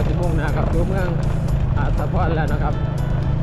ก็จะมุ่งหนะครับตัวเมืองอาสะพรแล้วนะครับ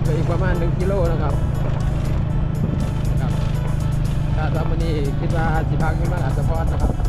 เหลืออีกประมาณ 1 กิโลนะครับครับถ้าทำวันนี้คิดว่าสิพักอยู่เมืองอาสะพรนะครับ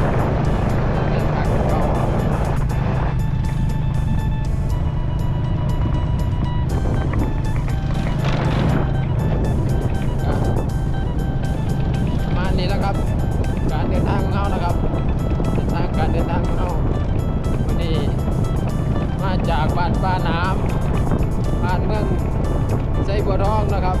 นะครับ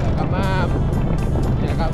แล้วก็มาเนี่ยครับ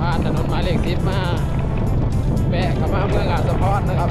ผ่านถนนหมายเลขสิบมาแวะเข้ามาเมืองอาสะพอนนะครับ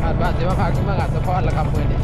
ผ่านบ้านเสมาพักที่เมืองอาสะพอนแล้วครับเมื่อนี้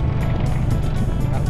ครับ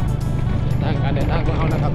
นทางการเดินทางของเรานะครับ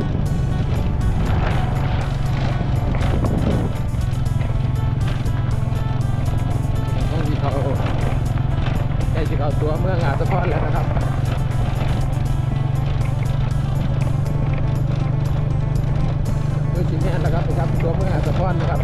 ต้องมีเขาใกล้จะเข้าตัวเมืองอาสะพรแล้วนะครับ ม่นแล้วครับไปครับตัวเมืองอาสะพรนนะครับ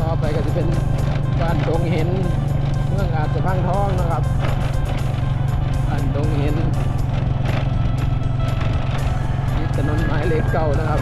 ต่อไปก็จะเป็นบ้านดงเห็นเมืองอาจจะพังทองนะครับบ้านดงเห็นถนนหมายเลขเก้านะครับ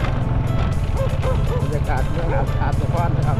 บรรยากาศเมืองอาสะพรนะครับ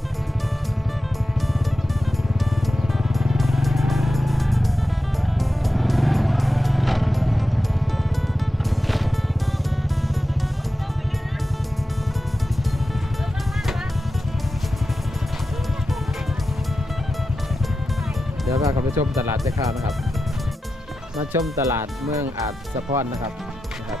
ชมตลาดเมืองอาจสะพรนะครับนะครับ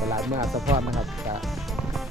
ตลาดเมืองอาจสะพรนะครับก็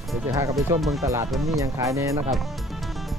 เดี๋ยวจะพากันไปชมเมืองตลาดวันนี้ยังขายแน่นะครับ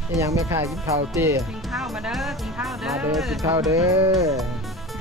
นี่ยังไม่ขายกินข้าวเต้กินข้าวมาเด้อกินข้าวเด้อมาเด้อกินข้าวเด้อ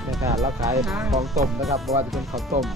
นะครับเราขายของต้มนะครับเพราะว่าจะเป็นข้าวต้ม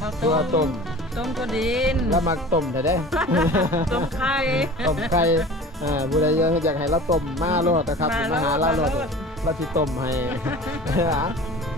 ข้าวตัวต้มต้มตัวดินแล้วมาต้มเถอะได้ต้มไข่ต้มไข่อ่าบุรีอยากให้เราต้มมาโลดนะครับมาโลดมาหาเราโลดมาโลดเราที่ต้มให้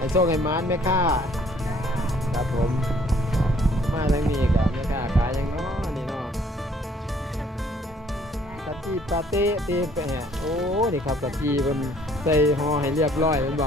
ไอ้โซ่ให้มานแม่ค่าครับผม มาทางนี้กับแม่ค่าขายยังน้อนี่เนาะกะจีปาเต้เต้ไปแหะโอ้นี่ครับกะจีมันใส่ห่อให้เรียบร้อยเป็นบ่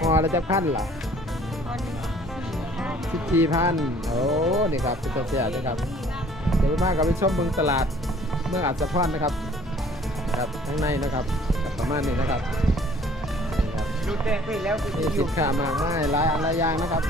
ห่อแล้วจะพันล่ะสิบสี่พันโอ้นี่ครับเป็นตัวเสียเลยครับเดี๋ยวมากับไปชมเมืองตลาดเมืองอัศพรนะครับ ครับข้างในนะครับครับประมาณนี้นะครับ ชุดแรกไปแล้วมีสิยู่ นค้ามากมายหลายอันหายางนะครับ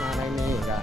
มาในนี้ก็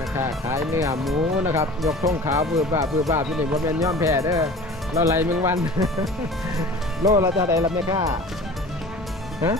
ราคาขายเนื้อหมูนะครับ ยกท้องขาวเบื่อบ้าเบื่อบ้าบที่นี่ว่าเป็นย่อมแพ้เด้อเราไหลเมืองวัน โลเราจะได้ลรับไหมค่าฮะ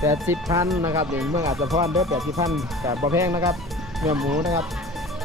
แปดสิบพันนะครับนี่เมื่ออาจจะพอนเด้อแปดสิบพันแต่บ่แพงนะครับเนื้อหมูนะครับ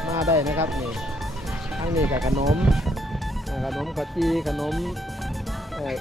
มาได้นะครับนี่ ทั้งนี้กับขนม ขนมขจีขนมเอ่อ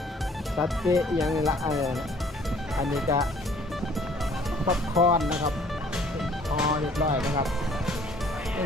ตัดเจอหยังละอันนี้จะป๊อปคอนนะครับพอเรียบร้อยนะครับ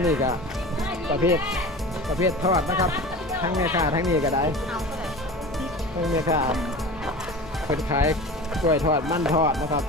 นี้ก็ประเภทประเภททอดนะครับ ทั้งแม่ค้าทั้งนี้ก็ได้ทั้งแม่ค้าเป็นขายกล้วยทอดมันทอดนะครับ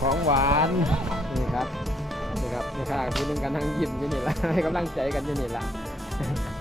ของหวานนี่ครับนี่ครับแม่ค้าพูดกันทั้งยิ้มอยู่นี่ละให้กำลังใจกันอยู่นี่ละ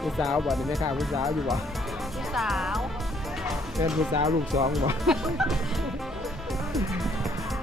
ผู้สาวบ่นี่แม่ค้าผู้สาวอยู่บ่พี่สาวแม่นผู้สาวลูกสองบ่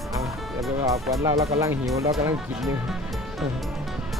เอาเดี๋ยวไปบอกก่อนเราเรากำลังหิวเรากำลังกินอยู่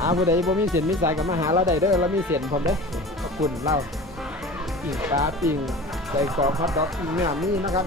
อาผู้ใดบ่มีเสียนมีสายกับมาหาเราได้เด้อเรามีเสียนพร้อมเด้อขอบคุณเราปิ้งปลาปิ้งใส่กรอบฮอทดอกปิ้งเนื้อมีนะครับ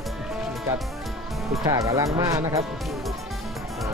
นี่กัดลูกค้ากำลังมานะครับอ่า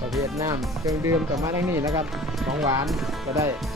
ประเภทน้ำเครื่องดื่มกับมาทั้งนี้นะครับของหวานก็ได้นี่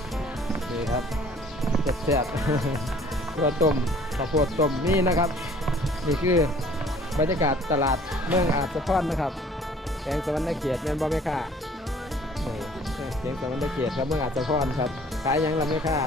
ครับแซ่บๆตัวต้มข้าวโพดต้มนี่นะครับ นี่คือบรรยากาศตลาดเมืองอาจสะพอนนะครับแกงสวรรค์เขียดแม่นบ่แม่ค่ะเออเสียงสวรรค์เกียรติครับเมืองอาจจะพรครับขายหยังลำไม่ค่า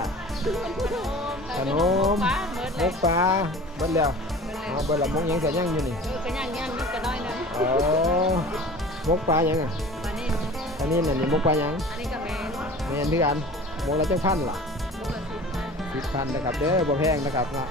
ขนมฟ้าเมิดหเลมยกปลาเบิดแล้วเอาเบิดละมกหยังแต่ยังอยู่นี่เออกระย่างย่างนิดกระน้อยนึงอ๋อมกปลาหยังอะมานี่อันนี้น่ะนี่มกปลาหยังอันนี้ก็แม่ลูกแม่นเดือนมกละจังพันล่ะละสิบ พันนนะครับเด้อบ่แพงนะครับนะ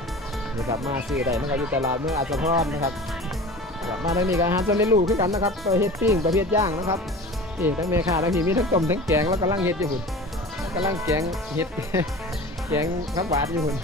นี่ครับมาซื้อได้นะครับอยู่ตลาดเมืองอาจจะพรนะครับครับมาทางนี้ก็อาหารสำเร็จรูปคือกันนะครับประเภทปิ้งประเภทย่างนะครับนี่ทั้งเมคาทั้งพี่มีทั้งต้มทั้งแกงแล้วกำลังเฮ็ดอยู่หุ่นกำลังแกงเฮ็ดแกงข้าวหวานอยู่หุ่น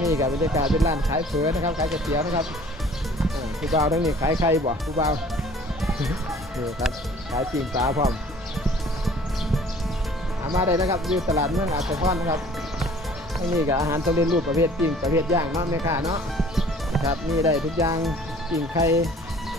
นี่กับบรรยากาศเป็นร้านขายเฟือนะครับขายก๋วยเตี๋ยวนะครับผู้บ่าวทั้งนี้ขายไข่บ่ผู้บ่าวนี่ครับขายปิ่งปลาพร้อม มาได้นะครับอยู่ตลาดเมืองอาจจะพอนนะครับทั้งนี้กับอาหารสำเร็จรูปประเภทปิ่งประเภทย่างเนาะแม่ค้าเนาะนะครับนี่ได้ทุกอย่างปิ่งไข่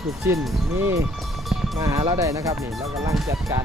ลูกชิ้นนี่มาหาเราได้นะครับนี่เรากำลังจัดการ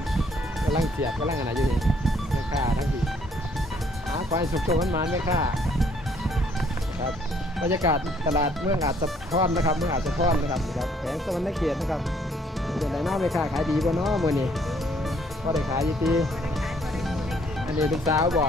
กำลังเสียบกำลังอะไรอยู่นี่แม่ค้าทั้งที่หาควายสุกๆมันมาแม่ค้าครับบรรยากาศตลาดเมืองอาจสะพอนนะครับเมืองอาจสะพอนนะครับครับแผงสวรรค์เขตนะครับเป็นไหนน้าไม่ค้าขายดีกว่าน้อมือนี่ก็ได้ขายอยี่ตี อันนี้ลูกสาวบ่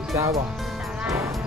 ลูกสาวบ่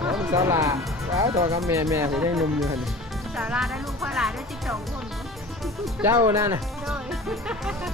แล้วลูกสาวลาแล้วตัวกับแม่แม่ผมยังหนุ่มอยู่หันนี่สาราได้ลูกพ่อหลายได้สิบสองคนเจ้านั่นน่ะโดย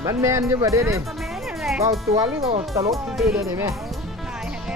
มันแมนอยู่บ่เด้นี่ก็แม่นั่นแหละเบาตัวหรือเบาตลกซื่อๆเด้นี่แม่ขายให้แม่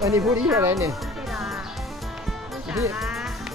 อันนี้พูดที่อะไรนี่พี่ดาลูกสาร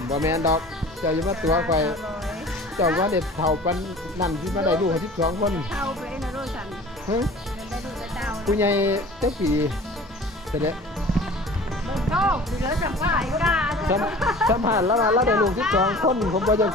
าบ่แมนดอกเจ้าอย่ามาตัวไปเจ้าว่าเด็ดเท่าปันนั่นที่มาได้ลูกสิบสองคนเข้าไปนะด้วยฉัน ฮะ ผู้ใหญ่เจ้าปีเสด็จมึงโชคดีแล้วจะขายก็ได้สัมสัมผัสแล้วว่าเราได้ลูกที่สองคนผมบ่จะ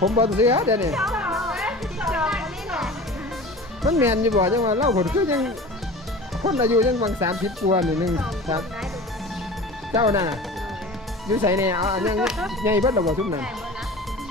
ผมบ่เสือเดี๋ยวนี้มันแมนอยู่บ่จังว่าเล่าผลคือยังคนอายุยังบางสามสิบกว่านี่งหนึ่งครับเจ้าน่ะอยู่ใส่แน่เอาอันยังใหญ่เบิดแล้วบ่ทุกนั้นแม่หมดละ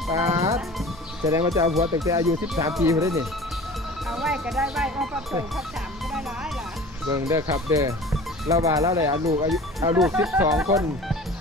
ปาแสดงว่าจะเจ้าผัวตั้งแต่อายุ13ปีพุ่นเด้เนี่ยเอาไหวก็ได้ไหว้เอาะปับโถปับสามก็ได้ร้ายล่ะ เบิ่งเด้อครับเด้อเราว่าเราได้เอาลูกอายุเอาลูก12 คน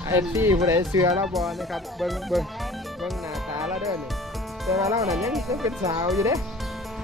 เอ็นซี่ผู้ใดเสือเราบ่นะครับเบิ่งเบิ่งเบิ่งหน้าตาแล้วเด้อนี่แต่ว่าเราน่ะยังยังเป็นสาวอยู่เด้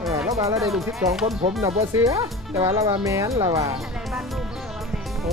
เออเราว่าเราได้ลูกสิบสองคนผมน่ะบ่เสือแต่ว่าเราว่าแมนเราว่าอะไรบ้านลูกเมื่อว่าแม่โอ้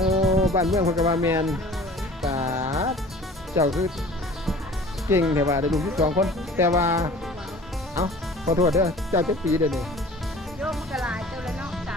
บ้านเมืองเพิ่นก็ว่าแมนตาดเจ้าคือเก่งแต่ว่าได้ลูกสิบสองคน แต่ว่าเอ้าขอโทษเด้อเจ้าจักปีเด้อนี่โยมกระลายเจ้าเล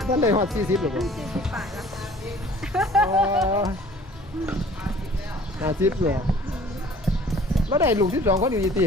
ยเนาะสามท่านได้ฮอด40หรือบ่สี่สิบป่ายแล้วอ๋อ50เหรอเราได้ลูก12คนอยู่ยี่ติ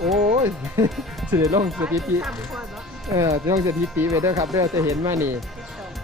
โอ้ยสิได้ลงสถิติสามคนเนาะเออจะต้องสถิติไปเด้อครับเด้อจะเห็นมานี่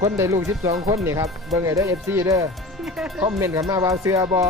คนได้ลูก12คนนี่ครับเบิ่งไอ้เด้อ FC เด้อคอมเมนต์กันมาว่าเสือบ่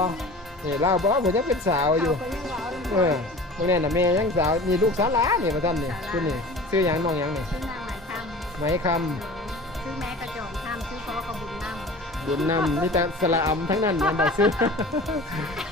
นี่เล่าบ่ผมยังเป็นสาวอยู่ไปยังรอเออพวกนี้น่ะแม่ยังสาวนี่ลูกสาวหลานี่ว่าซั่นนี่คุณนี่ ชื่อหยังน้องหยังนี่ชื่อนางหมายคไหมคำำชื่อแม่กระจองคำชื่อพ่อกระบุญน้ำบุญนำนี่แต่สละอำทั้งนั้นอันใดซื้อ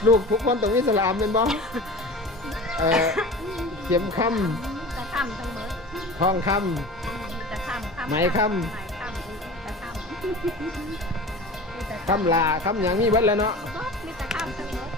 ลูกทุกคนต้องมีสละอำเป็นบ่เออเข็มคำกระทองคำมีแต่คำคำไหมคำไหมคำมีแต่คำมีแต่คำลาคำหยังมีเบิดแล้วเนาะบดมีแต่คำทั้งหมด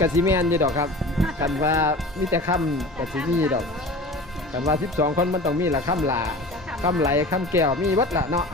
กะสิแม่นอยู่ดอกครับกันว่ามีแต่คำกะสิมีดอก กันว่า12คนมันต้องมีละคำลาคำไหลคำแก้วมีเบิดละเนาะ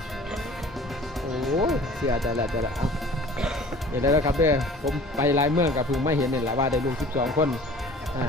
โอ้ยเสียใจแล้วใจแล้วเอาเดี๋ยวได้แล้วครับเด้อผมไปหลายเมืองกับเพิ่งไม่เห็นนี่แหละว่าได้ลูก12คนอ่า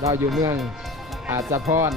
เราอยู่เมืองอาจจะพร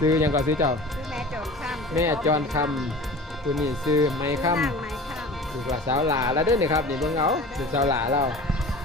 ซื้อหยังก็ซื้อเจ้าคือแม่จอนคำแม่จรคำคุณนี่ซื้อไม้คำนางไหมคำลูกสาวหลาแล้วเด้อนี่ครับนี่เบิ่งเอาลูกสาวหลาเรา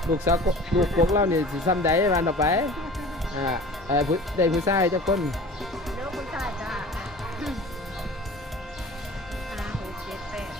ลูกสาวกลูกกกเรานี่สิซ้ำใดวันต่อไปอ่า เอ่อผู้ได้ผู้ชายจักคนเดี๋ยวคุณชายจ้าห้าหกเจ็ดแปด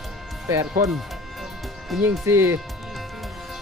แปดคนแปดคนผู้หญิงสี่ยี่สิบ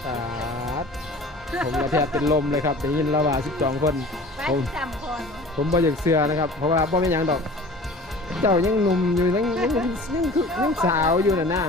สาดผมก็แทบเป็นลมเลยครับได้ยินแล้วว่า12คน แปดผมจำคนผมบ่อยากเชื่อนะครับ เพราะว่าบ่เป็นหยังดอก เจ้ายังหนุ่มอยู่ยังยังยังยังคือยังสาวอยู่น่ะนะ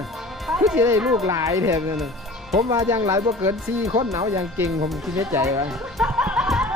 คือสิได้ลูกหลายแถมนั่นน่ะผมว่ายังหลายบ่เกิน4คนเอาอย่างเก่งผมคิดในใจว่า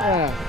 เออเจ๊สีตาแค่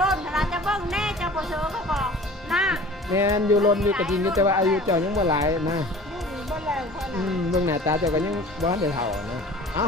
เขาก็จะล่นเราจะเบิ้งแน่จะบ่เสือเขาบอกหน้าแม่นอยู่ลนอยู่ก็จริงอยู่แต่ว่าอายุเจ้ายังบ่หลายนะลูกนี่บ่แรงพออืนะมเบิ่งหน้าตาเจ้าก็ยังบ่ทันได้เฒ่านะเอ้า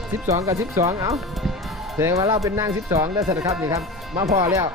12กับ12เอ้าแสดงว่าเราเป็นนาง12ได้อสันครับนี่ครับ มาพอแล้ว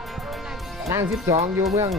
นาง12 อยู่เมือง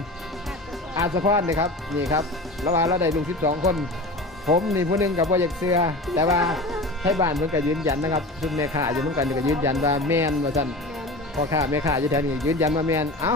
อาสะพรนี่ครับนี่ครับแล้วว่าเราได้ลูก12 คน ผมนี่ผู้หนึงกับบ่อยากเชื่อแต่ว่าให้บ้านเพิ่นก็ยืนยันนะครับซุ่มแม่ค้าอยู่นำกันก็ยืนยันว่าแม่นว่าซั่น พ่อค้าแม่ค้าอยู่แถวนี้ยืนยันว่าแม่นเอ้า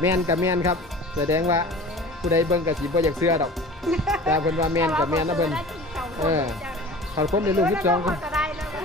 แม่นกับแม่นครับ แสดงว่าผู้ใดเบิ่งก็สิบ่อยากเชื่อดอก แต่เพิ่นว่าแม่นกับแม่นนะเพิ่นเออเขาคนในลูก12คนก็ได้แล้วก็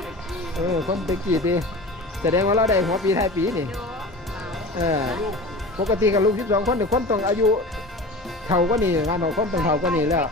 เออคนไปกี่ปีแสดงว่าเราได้หัวปีท้ายปีนี่ดูเออปกติกับลูก12คนเนี่ยคนต้องอายุเท่าก็นี่วันเนาะคนต้องเท่าก็นี่แล้ว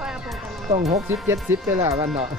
ต้อง60 70ไปแล้ววันเนาะ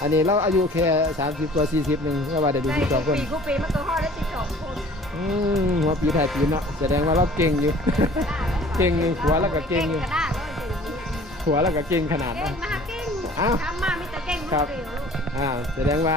อันนี้เราอายุแค่30กว่า40หนึงก็ว่าได้ลูก12คนปีกูปีมันก็ห่อได้สิบสองคนอืมหัวปีท้ายปีเนาะแสดงว่าเราเก่งอยู่ เก่งอยู่หัวแล้วก็เก่งอยู่กระด้างเลยสิหัวแล้วก็เก่งขนาดเก่นั้งนมาเก่งอ้าว ทำมามีแต่เก่งครัลูบกเดียวลูกอ่าแสดงว่า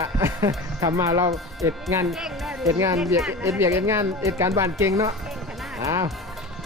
คำมาเราเอ็ดงานเก่งแน่เอ็ดงานเบียกเอ็ดเบียกเอ็ดงานเอ็ดการบ้านเก่งเนาะเก่งขนาดอ้าว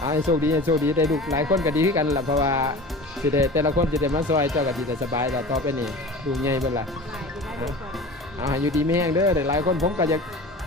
เอาให้โชคดีให้โชคดีได้ลูกหลายคนก็ดีขึ้นกันล่ะเพราะว่าสิได้แต่ละคนจะได้มาซอยเจ้าก็สิได้สบายแล้วต่อไปนี่ดูใหญ่เบิ่นล่ะหลายดีได้ด้วยคนเอาให้อยู่ดีไม่แห้งเด้อได้หลายคนผมก็อยาก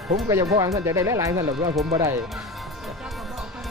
ผมก็อยากพ่ออันนั้นจะได้หลายๆนั่นแหละเพราะว่าผมบ่ได้เจ้าก็บอกคน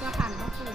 เจ้าขันเมื่อคืน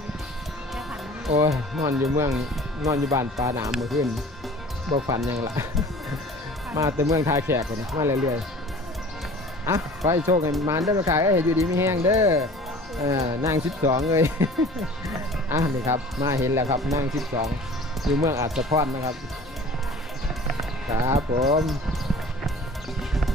เจ้าขันโอ้ยนอนอยู่เมืองนอนอยู่บ้านปลาหนามเมื่อคืนบ่ฝันหยังล่ะมาแต่เมืองทาแขกพุ่นน่ะมาเรื่อยๆอะขอให้โชคให้มานเด้อขายเอ้ยอยู่ดีไม่แห้งเด้อ เออนาง12เอ้ยอะนี่ครับ มาเห็นแล้วครับนาง12อยู่เมืองอาจสะพรนนะครับ ครับผม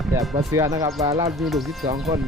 แบบบาเสือนะครับว่าเรามีลูก12คน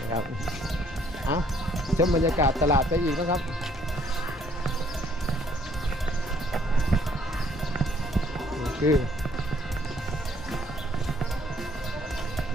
นะครับเอาชมบรรยากาศตลาดไปอีกนะครับนี่คือ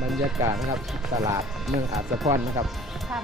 บรรยากาศนะครับตลาดเมืองอาจสะพรนะครับ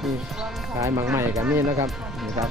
นี่ขายหมังใหม่กันนี่นะครับนี่ครับ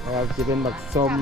เพราะว่าจะเป็นบักสม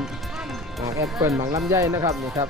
หมากแอปเปิลหมากลำไยนะครับนี่ครับ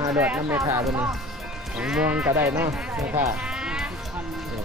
มาโดดน้ำเมฆาเป็นหมากม่วงก็ได้เนาะเมฆา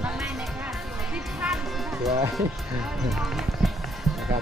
ทำไมในค่ะสิบพันสวยนะครับ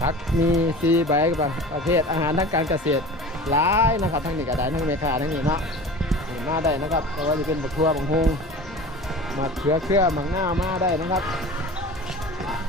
ผักมีซีใบกับประเภทอาหารทางการเกษตรหลายนะครับทั้งนี้ก็ได้ทั้งเมฆาทั้งนี้เนาะนี่มาได้นะครับเพราะว่าจะเป็นบักทั่วบักฮงหมากเขือเครือหมากหน้ามาได้นะครับ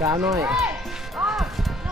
กาน้อย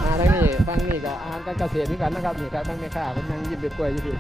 มาทางนี้ฟังนี่ก็อาหารการเกษตรนี่กันนะครับนี่ครับทั้งแม่ค้าเพิ่นนั่งยิ้มเบ็ดกล้วยอยู่พี่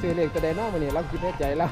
ซื้อเลขตัวใดเน้อมานี่เราคิดในใจแล้ว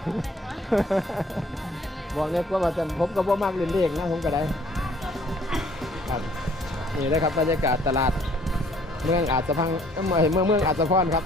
บอกเนี่ยว่าจันผมก็บ่มักเล่นเลขนะผมก็ได้ครับนี่นะครับบรรยากาศตลาดเมืองอาจจะพังเอ้ยเมืองเมืองเมืองอาจจะพรครับ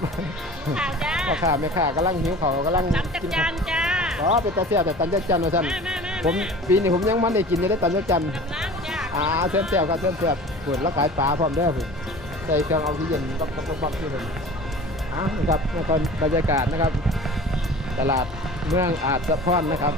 ข่าวจ้าพ่อค้าแม่ค้ากำลังหิวเขาวกำลังจำจักจานจ้าอ๋อเป็นตาเสียแต่ตันจักจันว่าซั่นแม่แม่แม่ผมปีนี้ผมยังมันได้กินอยู่ได้ตันจักจันน้ำจ้า อ่าเส้นเสียวครับเส้นเสียบปวดแล้วขายปลาพร้อมเด้อผมใส่เครื่องออกซิเจนบับบับบับบับที่ผมอ่านะครับแล้วก็บรรยากาศนะครับ ตลาดเมืองอาจสะพรนะครับ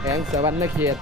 แขวงสวรรณเขต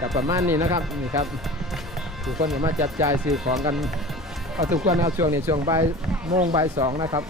กับประมาณนี้นะครับนี่ครับทุกคนก็มาจับจ่ายซื้อของกันเอาทุกคนเอาช่วงนี้ช่วงบ่ายโมงบ่ายสองนะครับ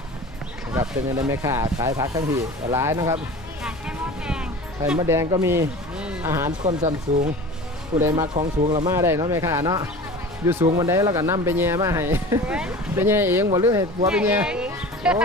นะครับเป็นยังไงแม่ค้าขายผักทั้งที่ร้ายนะครับค่ะแค่หม้อแดงไข่มดแดงก็มีอาหารคนสันสูง ผู้ใดมาของสูงเรามาได้เนาะแม่ค้าเนาะอยู่สูงวันใดแล้วก็นํไปแย่มาให้ไปแย่เองบ่หรือให้ผัวไปแย่โอ้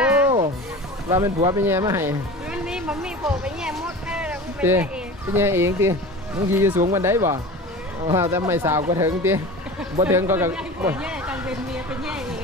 ว่าเป็นผัวไปแย่มาให้มันมีมันมีโผล่ไปแง่มดแม่แล้วมันเป็นเตี้ยเองไปแย่เองติบางทีอยู่สูงวันใดบ่ว่าแต่ไม่สาวก็ถึงติบ่ถึงเขาก็บ่แง่กันเป็นเมียไปแง่เอง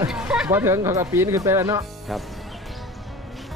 พอถึงเขาก็ปีนขึ้นไปแล้วเนาะครับ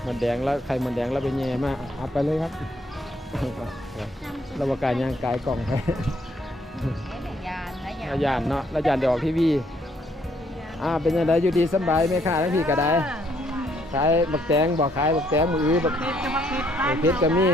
มันแดงแล้วใครมันแดงแล้วไปแย่มากเอาไปเลยครับเราประกาศย่างกายกล่อง ให้ยานนะยาระยานเนาะระยานเดออกทีวีอ่าเป็นยังไงอยู่ดีสำบายไหมค่ะทั้งพี่ก็ได้ขายบักแตงบอกขายบักแตงมืออื้อบักเพชรจะมาเพชรบ้านเพชรก็มี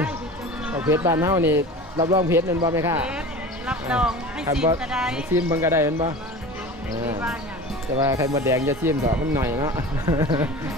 บักเพชรบ้านเฮานี่รับรองเพชรนั่นบ่ไหมค่ะรับรองให้คันซีบ่มก็ได้ให้ซิมเบิ่งก็ได้แม่นบ่อ่าบ้านอย่างแต่ว่าใครมาแดงจะซิมดอกมันหน่อยเนาะ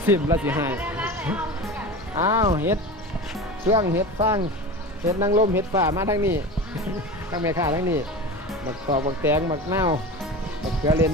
ซิมแล้วสิให้อ้าวเห็ดช่วงเห็ดฟางเห็ดนางลมเห็ดฝ่ามาทั้งนี้ทั้งแม่ค้าทั้งนี้ บักตอกบักแตงบักนาวบักเขือเลน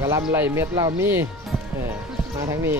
กระลำไรเม็ดเหล้ามีเออมาทั้งนี้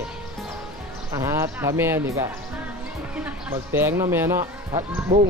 อาหารถ้าแม่นี่ก็บักแตงเนาะแม่เนาะผักบุ้ง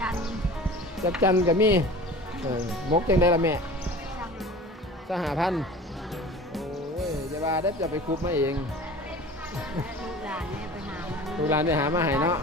จันจับจันก็มีเออหมกจังได้ละแม่สหพันธ์โอ้ยจะว่าได้จะไปคุบมาเองลูกหลานเนี่ยไปหามันลูกหลานไปหามาให้เนาะ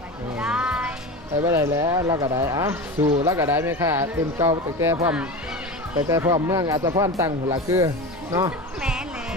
ไปได้ ไปไม่ได้แล้วเราก็ได้อะสู่เราก็ได้ไหมค่ะเต็มเก่าแต่แต่พร้อมแต่แต่พร้อมเมืองอาจจะพร้อมตั้งหัวละคือเนาะแม่เลย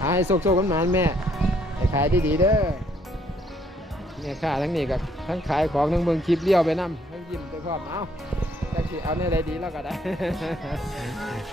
หาให้โซกๆกันหมานแม่ให้ขายดีๆเด้อแม่ค้าทั้งนี้กับทั้งขายของทั้งเมืองคลิปเลี้ยวไปนํทั้งยิ้มไปพร้อมเอาจักสิเอาในใดดีเราก็ได้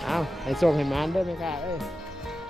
เอาให้ส่งให้หมานเด้อแม่ค้าเอ้ย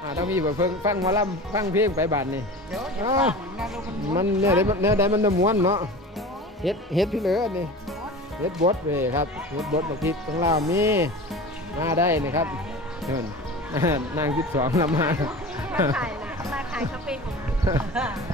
อ่าต้องมีบทเพิ่งฟังหมอลำฟังเพลงไปบานนี่เดี๋ยวเดี๋ยวอ้าวงานเรามันมันเนี่ยได้มันเนี่ยได้มันจะม้วนเนาะ เฮ็ดเฮ็ดพี่เหลือนี่เฮ็ดบดเว้ยครับเฮ็ดบดบักพริกของเราวมีมาได้นะครับเชิญนางสิบสองเรามามาขายนะมาขายคาเฟ่ของ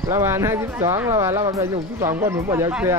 เราว่านาสิบสองเราว่าเราว่าไปอยู่สิบสองคนผมบอกอยากเสีย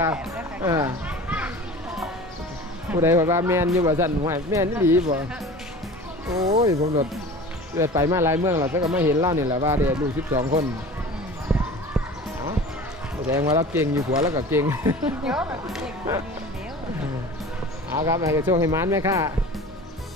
เออผู้ใดบอกว่าแม่นอยู่ว่าสั่นห่วยแม่นนี่ดีบ่โอ้ยผมรถเลือไปมาหลายเมืองแล้วก็มาเห็นเล่านี่แหละว่าเด็กลูกสิบสองคนเอ้า แสดงว่าเราเก่งอยู่หัวแล้วก็เก่งเยอะแบบเด็กเดี๋ยวเอาครับให้ช่วงให้มันไหมค่ะ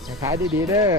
ให้ขายดีๆเด้อ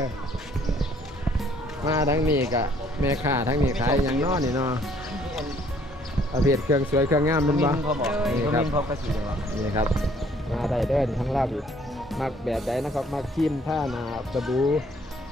มาทั้งนี้กะแม่ค้าทั้งนี้ขายอย่างน้อนี่เนาะประเภทเครื่องสวยเครื่องงามเป็นบ่เขาบอกนี่เขาครับมินเขาก็สีเลยวะนี่ครับ มาได้เด้อนี่ทั้งลาบอีกมักแบบใดนะครับมักครีมท่าหนาสบู่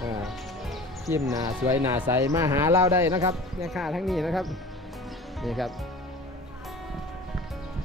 อ่าครีมหนาสวยหนาใสมาหาเราได้นะครับแม่ค้าทั้งนี้นะครับนี่ครับ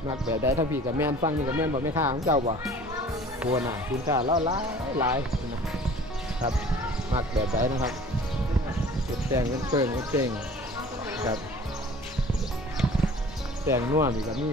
มักแบบใดทั้งพี่กับแม่นฟังนี่กับแม่นบ่แม่ค้าของเจ้าบ่โควรอะคุณค่าเล่าหลายหลายนะครับมักแบบไหนนะครับเป็นแต่งเป็นเปิ่งเป็นเต่งครับแต่งนวมอีกแบบนี้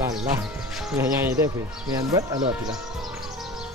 ร้านร้านใหญ่ๆได้พี่เมียนเบิดอร่อยทีละ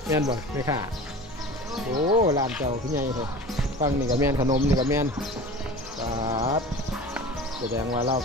เมียนบ่ไม่ค่าโอ้ร้านเจ้าพี่ใหญ่เลยฟังนี่กับแมนขนมนี่กับแมนครับแสดงว่าเรา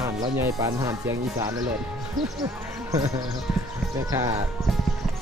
ห่านเราใหญ่ปานห่านเสียงอีสานนั่นเลยแม่ค้า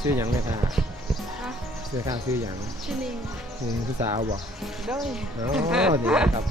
ชื่อหยังแม่ค้าแม่ค้าชื่อหยังชินิงอืมผู้สาวบ่ด้วยอ๋อนี่ครับ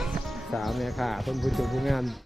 สาวแม่ค้าเพิ่นผู้ชมผู้งาน